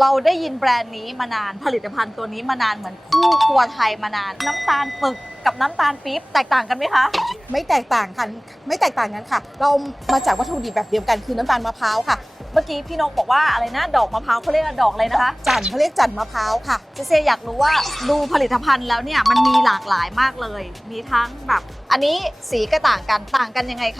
เราได้ยินแบรนด์นี้มานานผลิตภัณฑ์ตัวนี้มานานเหมือนคู่ครัวไทยมานาน น้ำตาลปึกกับน้ำตาลปี๊บแตกต่างกันไหมคะ ไม่แตกต่างกัน ไม่แตกต่างกันค่ะ เรามาจากวัตถุดิบแบบเดียวกันคือน้ำตาลมะพร้าวค่ะ มื่อกี้พี่นกบอกว่าอะไรนะดอกมะพร้าวเขาเรียกว่าดอกอะไรนะคะ จันทร์เขาเรียกจันทร์มะพร้าวค่ะ เจเซอยากรู้ว่าดูผลิตภัณฑ์แล้วเนี่ยมันมีหลากหลายมากเลย มีทั้งแบบ อันนี้สีก็ต่างกันต่างกันยังไงค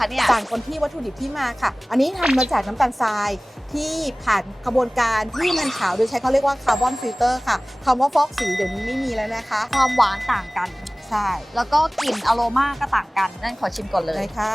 ะเนี่ยต่างคนที่วัตถุดิบที่มาค่ะ อันนี้ทำมาจากน้ำตาลทรายที่ผ่านกระบวนการที่มันขาวโดยใช้เขาเรียกว่าคาร์บอนฟิลเตอร์ค่ะคำว่าฟอกสีเดี๋ยวนี้ไม่มีแล้วนะคะ ความหวานต่างกัน ใช่ แล้วก็กลิ่นอโรมาก็ต่างกันนั่นขอชิมก่อนเลเลยยค่ะ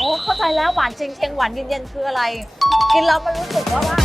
โอ้เข้าใจแล้วหวานเชียงเชียงหวานเย็นๆคืออะไร กินแล้วมันรู้สึกว่าว่า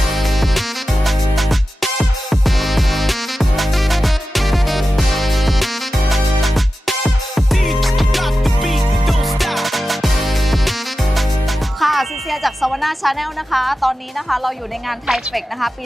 ค่ะซิเซียจากสวนาชาแนลนะคะ ตอนนี้นะคะเราอยู่ในงานไทเฟกนะคะ ปี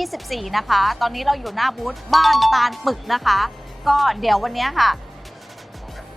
2024 นะคะ ตอนนี้เราอยู่หน้าบูธบ้านตาลปึกนะคะ ก็เดี๋ยววันนี้ค่ะ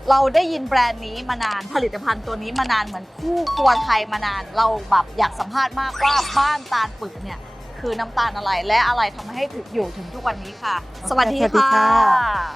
เราได้ยินแบรนด์นี้มานานผลิตภัณฑ์ตัวนี้มานานเหมือนคู่ครัวไทยมานาน เราแบบอยากสัมภาษณ์มากว่าบ้านตาลปึกเนี่ยคือน้ำตาลอะไรและอะไรทำให้ถึงอยู่ถึงทุกวันนี้ค่ะ สวัสดีสวัสดีค่ะ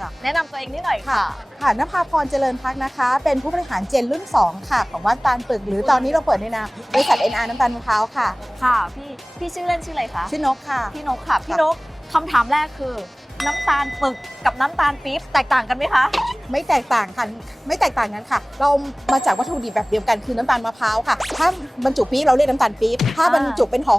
ค่ะ แนะนำตัวเองนิดหน่อยค่ะ ค่ะนภาพรเจริญพักนะคะ เป็นผู้บริหารเจนรุ่น 2 ค่ะ ของวัดตาลปึก หรือตอนนี้เราเปิดในนามบริษัท NR น้ำตาลมะพร้าวค่ะ ค่ะ พี่พี่ชื่อเล่นชื่ออะไรคะ ชื่อนกค่ะ พี่นกค่ะ พี่นกคำถามแรกคือ น้ำตาลปึกกับน้ำตาลปี๊บแตกต่างกันไหมคะ ไม่แตกต่างกันไม่แตกต่างกันค่ะ เรามาจากวัตถุดิบแบบเดียวกันคือน้ำตาลมะพร้าวค่ะ ถ้าบรรจุปี๊บเราเรียกน้ำตาลปี๊บถ้าอ่าบรรจุเป็นห่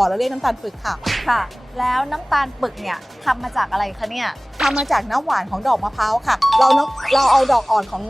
อๆเราเรียกน้ำตาลปึกค่ะค่ะ แล้วน้ำตาลปึกเนี่ยทำมาจากอะไรคะเนี่ยทำมาจากน้ำหวานของดอกมะพร้าวค่ะ เราน้ำเราเอาดอกอ่อนของ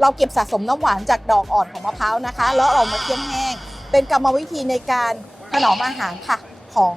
เราเก็บสะสมน้ำหวานจากดอกอ่อนของมะพร้าวนะคะ แล้วเรามาเคี่ยวแห้ง เป็นกรรมวิธีในการถนอมอาหารค่ะ ของ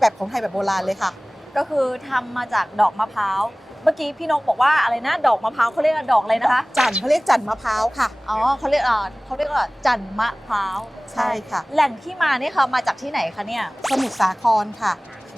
แบบของไทยแบบโบราณเลยค่ะ ก็คือทำมาจากดอกมะพร้าว เมื่อกี้พี่นกบอกว่าอะไรนะดอกมะพร้าวเขาเรียกว่าดอกอะไรนะคะ จันทร์เขาเรียกจันทร์มะพร้าวค่ะ อ๋อเขาเรียกอ่าเขาเรียกว่าจันมะพร้าวใช่ค่ะ แหล่งที่มาเนี่ยค่ะมาจากที่ไหนคะเนี่ย สมุทรสาครค่ะ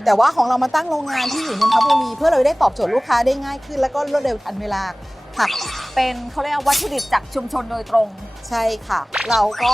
แต่ว่าของเรามาตั้งโรงงานที่อยู่นนทบุรีเพื่อเราได้ตอบโจทย์ลูกค้าได้ง่ายขึ้น แล้วก็รวดเร็วทันเวลาค่ะ เป็นเขาเรียกว่าวัตถุดิบจากชุมชนโดยตรง ใช่ค่ะ เราก็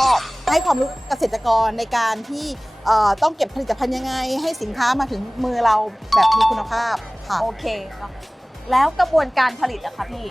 ให้ความรู้เกษตรกรในการที่เอ่อ ต้องเก็บผลิตภัณฑ์ยังไง ให้สินค้ามาถึงมือเราแบบมีคุณภาพค่ะ โอเคค่ะแล้วกระบวนการผลิตอะคะพี่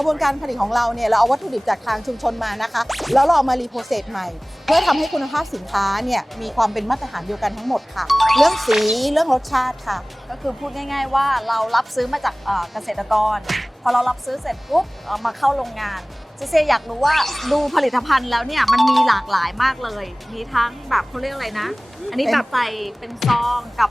ระบวนการผลิตของเราเนี่ยเราเอาวัตถุดิบจากทางชุมชนมานะคะ แล้วเราเอามารีโปรเซสใหม่ เพื่อทำให้คุณภาพสินค้าเนี่ยมีความเป็นมาตรฐานเดียวกันทั้งหมดค่ะ เรื่องสีเรื่องรสชาติค่ะ ก็คือพูดง่าย ๆ ว่าเรารับซื้อมาจากเอ่อเกษตรกร พอเรารับซื้อเสร็จปุ๊บเอามาเข้าโรงงานเจเซอยากรู้ว่าดูผลิตภัณฑ์แล้วเนี่ยมันมีหลากหลายมากเลย มีทั้งแบบเขาเรียกอะไรนะ อันนี้เป็นแบบใส่เป็นซองกับ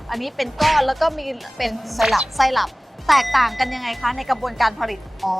อันนี้เป็นก้อนแล้วก็มีเป็นไซรัปไซรัป แตกต่างกันยังไงคะในกระบวนการผลิต อ๋อ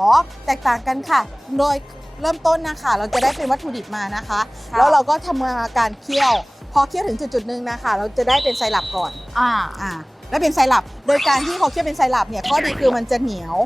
แตกต่างกันค่ะ โดยเริ่มต้นนะคะ เราจะได้เป็นวัตถุดิบมานะคะ ค่ะ แล้วเราก็ทำมาการเคี่ยว พอเคี่ยวถึงจุดจุดๆหนึ่งนะคะ เราจะได้เป็นไซรัปก่อน อ่า อ่าแล้วเป็นไซรัป โดยการที่พอเคี่ยวเป็นไซรัปเนี่ยข้อดีคือมันจะเหนียว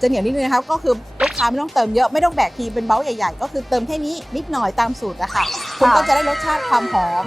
จะเหนียวนิดนึงนะครับ ก็คือลูกค้าไม่ต้องเติมเยอะ ไม่ต้องแบกทีเป็นเบ้าใหญ่ๆ ก็คือเติมแค่นี้นิดหน่อยตามสูตรนะคะคุณก็จะได้รสชาติความหอม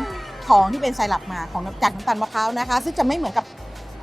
ของที่เป็นไซรัปมาของน้ำจากน้ำตาลมะพร้าวนะคะ ซึ่งจะไม่เหมือนกับ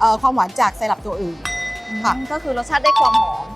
เอ่อความหวานจากไซรัปตัวอื่น ค่ะอืมก็คือรสชาติได้ความหอม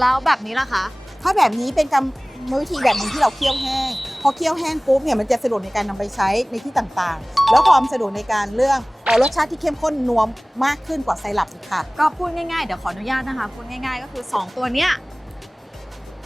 แล้วแบบนี้ล่ะคะ ถ้าแบบนี้เป็นกรรมวิธีแบบหนึงที่เราเคี่ยวแห้ง พอเคี่ยวแห้งปุ๊บเนี่ยมันจะสะดวกในการนำไปใช้ในที่ต่างๆ แล้วความสะดวกในการเรื่องเอ่อรสชาติที่เข้มข้นนัวมากขึ้นกว่าไซรัปอีกค่ะ ก็พูดง่ายๆ เดี๋ยวขออนุญาตนะคะพูดง่ายๆ ก็คือ 2 ตัวเนี้ย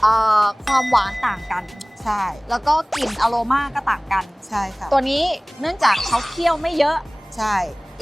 เอ่อความหวานต่างกัน ใช่แล้วก็กลิ่นอโรมาก็ต่างกัน ใช่ค่ะตัวนี้เนื่องจากเขาเคี่ยวไม่เยอะ ใช่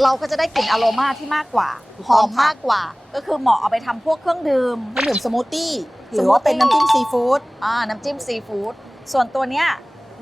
เราก็จะได้กลิ่นอโรมาที่มากกว่าถูกหต้อองมค่ะมากกว่า ก็คือเหมาะเอาไปทำพวกเครื่องดื่มเครื่องดื่มสมูทตี้หรือว่าเป็นสมูทตี้น้ำจิ้มซีฟู้ดอ่าน้ำจิ้มซีฟู้ดส่วนตัวเนี้ย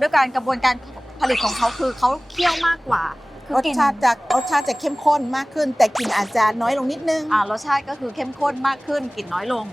ด้วยการกระบวนการผลิตของเขาคือเขาเคี่ยวมากกว่าคืรสกลิ่นชาติจะรสชาติจะเข้มข้นมากขึ้น แต่กลิ่นอาจจะน้อยลงนิดนึงอ่ารสชาติก็คือเข้มข้นมากขึ้นกลิ่นน้อยลง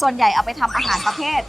ส่วนใหญ่เอาไปทำอาหารประเภท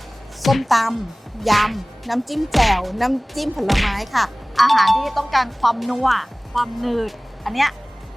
ส้มตำยำน้ำจิ้มแจ่วน้ำจิ้มผลไม้ค่ะ อาหารที่ต้องการความนัวความหนืดอันเนี้ย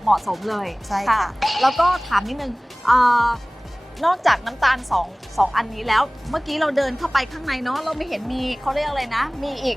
เหมาะสมเลยใช่ค่ะ แล้วก็ถามนิดนึงเออนอกจากน้ำตาล2งอันนี้แล้ว เมื่อกี้เราเดินเข้าไปข้างในเนาะเราไม่เห็นมีเขาเรียกอะไรนะ มีอีก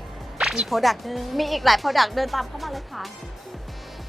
มีโปรดักต์นึงมีอีกหลาย Product เดินตามเข้ามาเลยค่ะ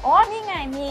อ๋อ นี่ไงมี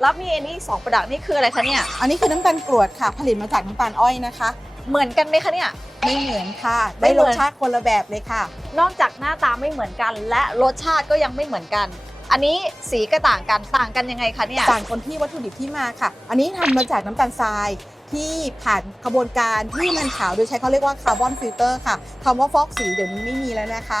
แล้วมีอันนี้สอง Product นี่คืออะไรคะเนี่ย อันนี้คือน้ำตาลกรวดค่ะ ผลิตมาจากน้ำตาลอ้อยนะคะ เหมือนกันไหมคะเนี่ย ไม่เหมือนค่ะไม่ได้เหมืรอนสชาติคนละแบบเลยค่ะ นอกจากหน้าตาไม่เหมือนกัน และรสชาติก็ยังไม่เหมือนกัน อันนี้สีก็ต่างกันต่างกันยังไงคะเนี่ยต่างคนที่วัตถุดิบที่มาค่ะ อันนี้ทำมาจากน้ำตาลทรายที่ผ่านกระบวนการที่มันขาวโดยใช้เขาเรียกว่าคาร์บอนฟิลเตอร์ค่ะคำว่าฟอกสีเดี๋ยวนี้ไม่มีแล้วนะคะ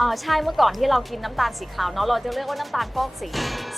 อ๋อใช่เมื่อก่อนที่เรากินน้ำตาลสีขาวเนาะเราจะเรียกว่าน้ำตาลฟอกสี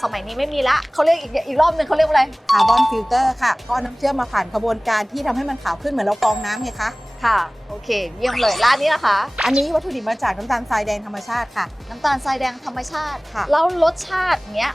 สมัยนี้ไม่มีละเขาเรียกอีกอีกรอบหนึงเขาเรียกว่าอะไรคาร์บอนฟิลเตอร์ค่ะก็เอาน้ำเชื่อมมาผ่านกระบวนการที่ทำให้มันขาวขึ้นเหมือนเรากรองน้ำไงคะ ค่ะ โอเค เยี่ยมเลย ร้านนี้นะคะ อันนี้วัตถุดิบมาจากน้ำตาลทรายแดงธรรมชาติค่ะ น้ำตาลทรายแดงธรรมชาติค่ะ แล้วรสชาติเนี้ย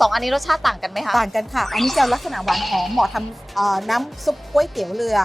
สองอันนี้รสชาติต่างกันไหมคะต่างกันค่ะ อันนี้จะลักษณะหวานหอมเหมาะทำเอ่อน้ำซุปก๋วยเตี๋ยวเรือ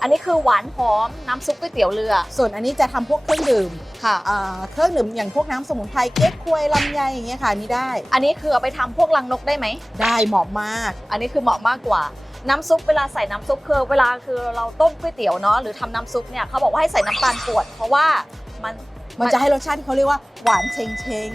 อันนี้คือหวานหอมน้ำซุปก๋วยเตี๋ยวเรือส่วนอันนี้จะทำพวกเครื่องดื่มค่ะ เอ่อเครื่องดื่มอย่างพวกน้ำสมุนไพรเก๊กควยลำไยอย่างเงี้ยค่ะอันนี้ได้อันนี้คือเอาไปทำพวกรังนกได้ไหม ได้เหมาะมาก อันนี้คือเหมาะมากกว่า น้ำซุปเวลาใส่น้ำซุปคือเวลาคือเราต้มก๋วยเตี๋ยวเนาะหรือทำน้ำซุปเนี่ยเขาบอกว่าให้ใส่น้ำตาลกรวดเพราะว่ามันมันจะให้รสชาติที่เขาเรียกว่าหวานเชงเชง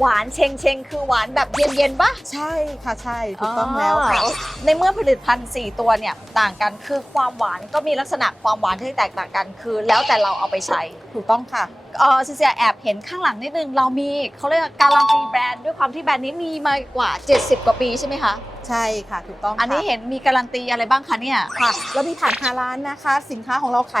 หวานเชงเชงคือหวานแบบเย็นๆปะๆใช่ค่ะใช่ถูกต้องแล้วค่ะอ๋อในเมื่อผลิตภัณฑ์4ตัวเนี่ยต่างกันคือความหวานก็มีลักษณะความหวานที่แตกต่างกันคือ แล้วแต่เราเอาไปใช้ถูกต้องค่ะเออซิเซียแอบเห็นข้างหลังนิดนึงเรามีเขาเรียกว่าการันตีแบรนด์ด้วยความที่แบรนด์นี้มีมากว่า 70 กว่าปีใช่ไหมคะ ใช่ค่ะถูกต้องค่ะอันนี้เห็นมีการันตีอะไรบ้างคะเนี่ย ค่ะเรามีผ่านฮาร้านนะคะ สินค้าของเราขา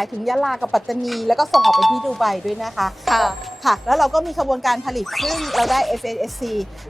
ยถึงยะลากับปัตตานี แล้วก็ส่งออกไปที่ดูไบด้วยนะคะค่ะค่ะ แล้วเราก็มีขบวนการผลิตซึ่งเราได้ FSC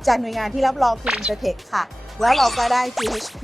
จากหน่วยงานที่รับรองคือ Intertech ค่ะ แล้วเราก็ได้ GHP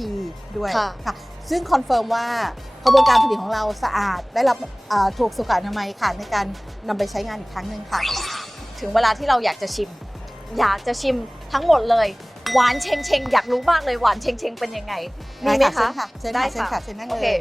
ด้วยค่ะ ค่ะ ซึ่งคอนเฟิร์มว่าขบวนการผลิตของเราสะอาดได้รับเอ่อถูกสุขอนามัยค่ะในการนำไปใช้งานอีกครั้งหนึ่งค่ะ ถึงเวลาที่เราอยากจะชิม อยากจะชิมทั้งหมดเลย หวานเชงเชงอยากรู้มากเลยหวานเชงเชงเป็นยังไงมีไหมได้คะค่ะเชิญได้ค่ะเชิญค่ะค่ะเชิญนั่งโอเลเคย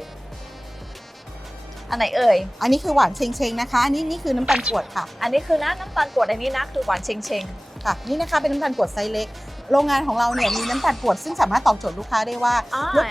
อันไหนเอ่ย อันนี้คือหวานเชงเชงนะคะอันนี้นี่คือน้ำตาลกรวดค่ะ อันนี้คือนะน้ำตาลกรวดอันนี้นะคือหวานเชงเชงค่ะ นี่นะคะเป็นน้ำตาลกรวดไซส์เล็ก โรงงานของเราเนี่ยมีน้ำตาลกรวดซึ่งสามารถตอบโจทย์ลูกค้าได้ว่าอ่าลูก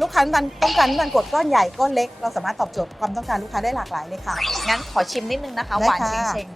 ลูกค้าต้องการต้องการน้ำตาลกรดก้อนใหญ่ก้อนเล็ก เราสามารถตอบโจทย์ความต้องการลูกค้าได้หลากหลายเลยค่ะ งั้นขอชิมนิดนึงนะคะได้หวานค่ะเชงเชง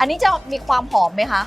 อันนี้จะมีความหอมไหมคะ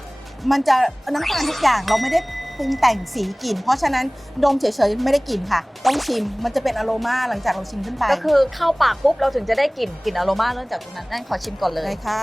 มันจะน้ำตาลทุกอย่างเราไม่ได้ปรุงแต่งสีกลิ่น เพราะฉะนั้นดมเฉยๆไม่ได้กลิ่นค่ะ ต้องชิมมันจะเป็นอโรมาหลังจากเราชิมขึ้นไปก็คือเข้าปากปุ๊บเราถึงจะได้กลิ่นกลิ่นอโรมาเริ่มจากตรงนั้นนั่นขอชิมก่อนเลยเลยค่ะ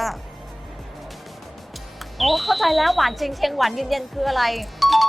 โอ้เข้าใจแล้วหวานเชงเชงหวานเย็นๆคืออะไร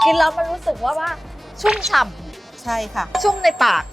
กินแล้วมันรู้สึกว่าว่าชุ่มฉ่ำใช่ค่ะ ชุ่มในปาก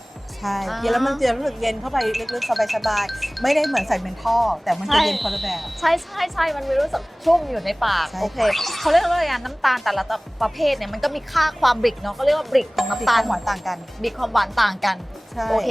ใช่อ่ากินแล้วมันจะรู้สึกเย็นเข้าไปลึกๆสบายๆ ไม่ได้เหมือนใส่เป็นท่อแต่มันจะใช่เย็นคนละแบบ ใช่ใช่ใช่มันมีรู้สึกชุ่มอยู่ในปากใช่โอเคเขาเรียกว่าอะไรอะน้ำตาลแต่ละประเภทเนี่ยมันก็มีค่าความบริกเนาะก็เรียกว่าบริกของสีน้ำตาลหวานต่างกันบริกความหวานต่างกันใช่โอเค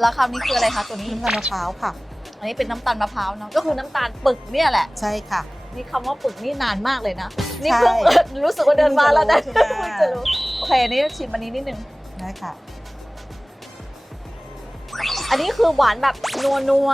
แล้วคราวนี้คืออะไรคะตัวนี้น้ำตาลมะพร้าวค่ะ อันนี้เป็นน้ำตาลมะพร้าวเนาะก็คือน้ำตาลปึกเนี่ยแหละใช่ค่ะนี่คำว่าปึกนี่นานมากเลยนะ นี่ใช่เพิ่งรู้สึกว่าเดินมาแล้วนะเพิ่งจะรู้เพิ่งจะรู้โอเคอันนี่ชิมอันนี้นิดนึงได้ค่ะ อันนี้คือหวานแบบนัวนัว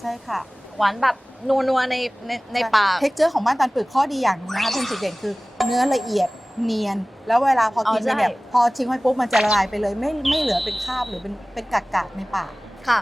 ใช่ค่ะๆหวานแบบนัวนัวๆในในในปาก เท็กเจอร์ของบ้านตันปึกข้อดีอย่างหนึงนะคะเป็นจุดเด่นคือเนื้อละเอียดเนียน แล้วเวลาพอกินอ๋อไปใช่เนี่ยพอทิ้งไว้ปุ๊บมันจะละลายไปเลย ไม่ไม่เหลือเป็นคราบหรือเป็นเป็นกากๆในปาก ค่ะ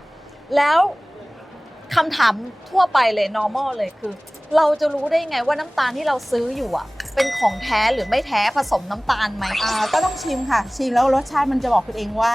แล้วคำถามทั่วไปเลย normal เลยคือ เราจะรู้ได้ไงว่าน้ำตาลที่เราซื้ออยู่อะ เป็นของแท้หรือไม่แท้ผสมน้ำตาลไหม อ่าก็ต้องชิมค่ะ ชิมแล้วรสชาติมันจะบอกคุณเองว่า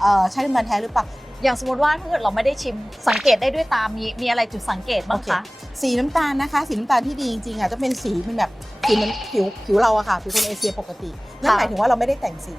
เอ่อใช่น้ำมันแท้หรือเปล่า อย่างสมมติว่าถ้าเกิดเราไม่ได้ชิมสังเกตได้ด้วยตามีมีอะไรจุดสังเกตบ้างโอเคคะ สีน้ำตาลนะคะ สีน้ำตาลที่ดีจริงๆอะจะเป็นสีเป็นแบบสีเหมันผิวผิวเราอะค่ะผิวคนเอเชียปกตินั่นหมายถึงว่าเราไม่ได้แต่งสี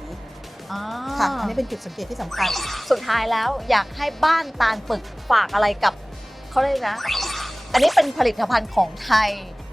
อ่าค่ะอันนี้เป็นจุดสังเกตที่สำคัญ สุดท้ายแล้วอยากให้บ้านตาลปึกฝากอะไรกับเขาเรียกนะ อันนี้เป็นผลิตภัณฑ์ของไทย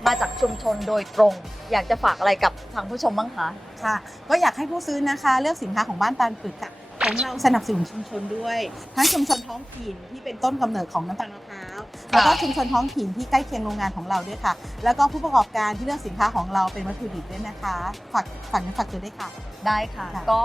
มาจากชุมชนโดยตรง อยากจะฝากอะไรกับทางผู้ชมบ้างคะ ค่ะก็อยากให้ผู้ซื้อนะคะ เลือกสินค้าของบ้านตาลปึกค่ะ ของเราสนับสนุนชุมชนด้วย ทั้งชุมชนท้องถิ่นที่เป็นต้นกำเนิดของน้ำตาลมะพร้าวแล้วก็ชุมชนท้องถิ่นที่ใกล้เคียงโรงงานของเราด้วยค่ะ แล้วก็ผู้ประกอบการที่เลือกสินค้าของเราเป็นวัตถุดิบด้วยนะคะฝากฝากเนื้อฝากตัวด้วยค่ะ ได้ค่ะค่ะก็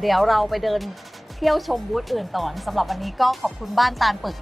เดี๋ยวเราไปเดินเที่ยวชมบูธอื่นต่อสำหรับวันนี้ก็ขอบคุณบ้านตาลปึก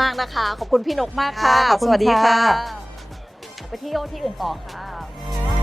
มากๆนะคะ ขอบคุณพี่นกมากค่ะค่ะขอบคุณสวัสดีค่ะค่ะ ไปเที่ยวที่อื่นต่อค่ะ